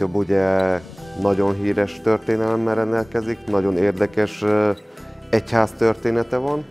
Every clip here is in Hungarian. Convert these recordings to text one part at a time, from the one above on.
ugye nagyon híres történelemmel rendelkezik, nagyon érdekes egyház története van.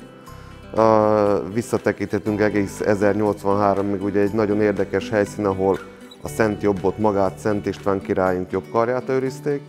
Visszatekinthetünk egész 1083-ig, ugye egy nagyon érdekes helyszín, ahol a Szent Jobbot magát Szent István királyunk jobb karját őrizték,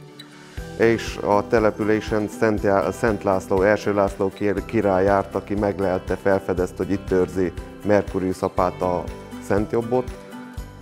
és a településen Szent, Szent László, első László király járt, aki meglelte, felfedezte, hogy itt őrzi Merkurius apát a Szent Jobbot,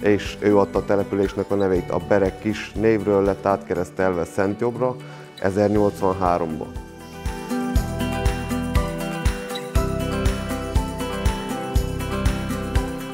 és ő adta a településnek a nevét. A Berek kis névről lett átkeresztelve Szent Jobbra 1083-ban.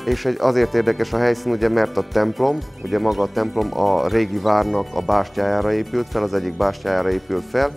És egy azért érdekes a helyszín, ugye, mert a templom, ugye maga a templom a régi várnak a bástyájára épült fel, az egyik bástyájára épült fel.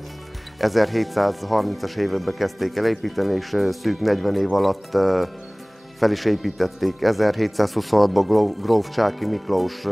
1730-as években kezdték el építeni, és szűk 40 év alatt fel is építették. 1726-ban Gróf Csáki Miklós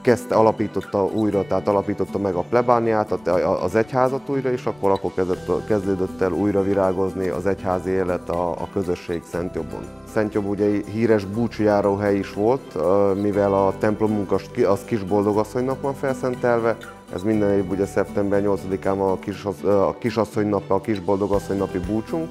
kezdte, alapította újra, tehát alapította meg a plebániát, az egyházat újra, és akkor, akkor kezdett, kezdődött el újra virágozni az egyházi élet a, a közösség Szentjobban. Szentjobb ugye híres búcsújáróhely is volt, mivel a templomunk az Kisboldogasszonynak van felszentelve, ez minden év ugye szeptember 8-án a, kis, a kisasszony napja, a kisboldogasszony napi búcsunk.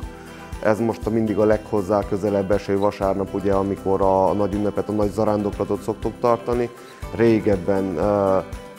Ez most a mindig a leghozzá közelebb eső vasárnap, ugye, amikor a nagy ünnepet, a nagy zarándoklatot szoktuk tartani. Régebben,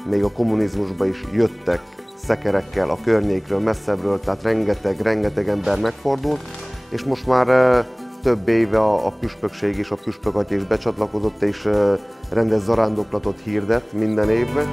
még a kommunizmusban is jöttek szekerekkel a környékről, messzebbről, tehát rengeteg, rengeteg ember megfordult, és most már több éve a, a püspökség és a püspök is becsatlakozott, és rendez zarándoklatot hirdet minden évben.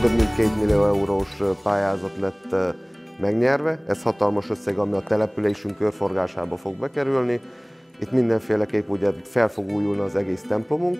Több mint 2 millió eurós pályázat lett megnyerve. Ez hatalmas összeg, ami a településünk körforgásába fog bekerülni. Itt mindenféleképp ugye fel fog újulni az egész templomunk,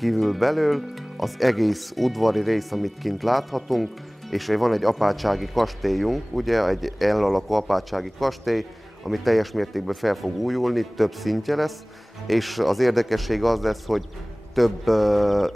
kívül belül, az egész udvari rész, amit kint láthatunk, és van egy apátsági kastélyunk, ugye egy elalakú apátsági kastély, ami teljes mértékben fel fog újulni, több szintje lesz, és az érdekesség az lesz, hogy több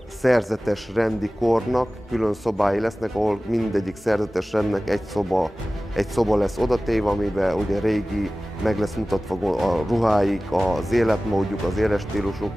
szerzetes rendi kornak külön szobái lesznek, ahol mindegyik szerzetes rendnek egy szoba, egy szoba lesz odatéve, amiben ugye régi meg lesz mutatva a ruháik, az életmódjuk, az életstílusuk,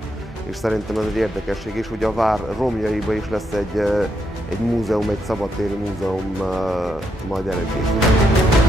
és szerintem ez egy érdekesség is, hogy a vár romjaiba is lesz egy, egy múzeum, egy szabadtéri múzeum majd előkészítve.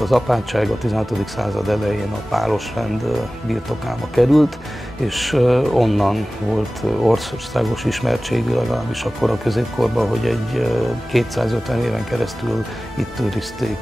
Az apátság a 16. század elején a pálosrend birtokába került, és onnan volt országos ismertségű, legalábbis akkor a középkorban, hogy egy 250 éven keresztül itt őrizték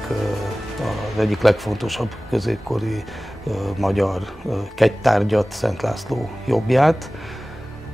az egyik legfontosabb középkori magyar kegytárgyat, Szent László jobbját.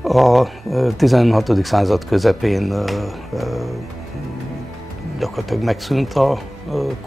A 16. század közepén gyakorlatilag megszűnt a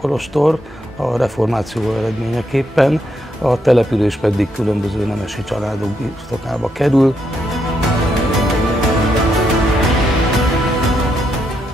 kolostor a reformáció eredményeképpen, a település pedig különböző nemesi családok birtokába kerül.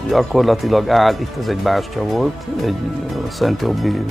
Gyakorlatilag áll, itt ez egy bástya volt, egy Szent Jobbi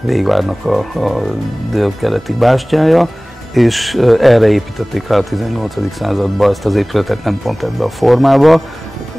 végvárnak a, a délkeleti bástyája, és erre építették rá a 18. században ezt az épületet nem pont ebbe a formába,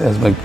ez meg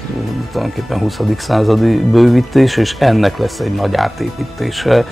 tulajdonképpen 20. századi bővítés, és ennek lesz egy nagy átépítése,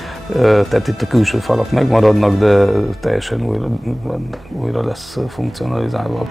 tehát itt a külső falak megmaradnak, de teljesen újra, újra lesz funkcionalizálva.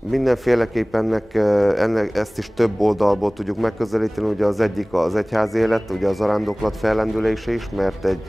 Mindenféleképpen ennek, ennek, ezt is több oldalból tudjuk megközelíteni, ugye az egyik az egyház élet, ugye az arándoklat fellendülése is, mert egy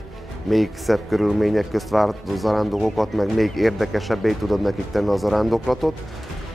még szebb körülmények közt várható zarándokokat, meg még érdekesebbé tudod nekik tenni a zarándoklatot.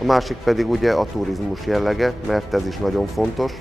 A másik pedig ugye a turizmus jellege, mert ez is nagyon fontos.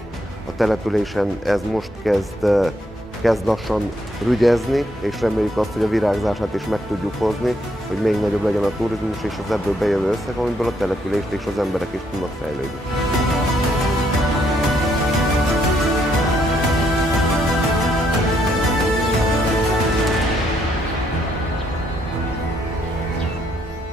A településen ez most kezd, kezd lassan rügyezni, és reméljük azt, hogy a virágzását is meg tudjuk hozni, hogy még nagyobb legyen a turizmus és az ebből bejövő összeg, amiből a települést és az emberek is tudnak fejlődni.